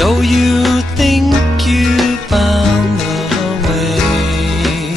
So you think you found the way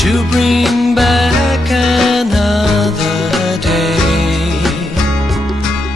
to bring back another day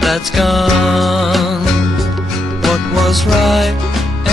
that's gone. What was right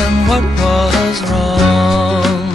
and what was wrong?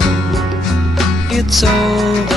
It's over.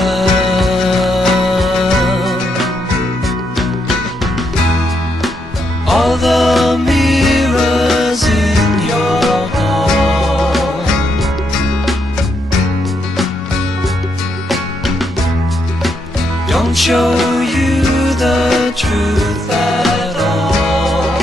Show you the truth at all.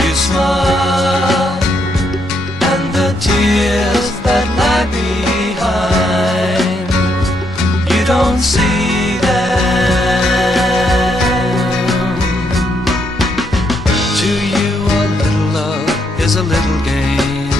You smile, and the tears that lie behind, you don't see them. To you, a little love is a little game,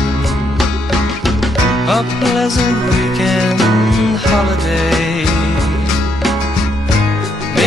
a pleasant weekend holiday.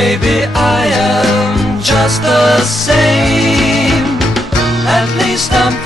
Maybe I am just the same. At least I'm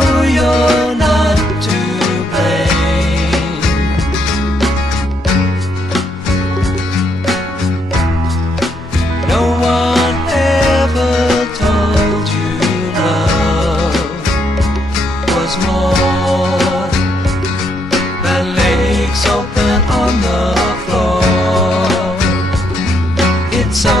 It's over.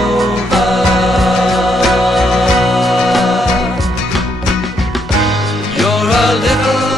You're a little